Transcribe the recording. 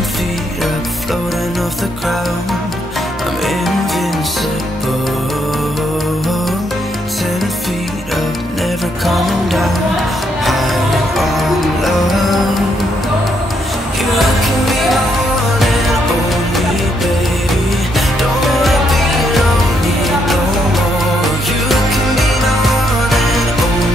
Ten feet up, floating off the ground. I'm invincible. Ten feet up, never coming down.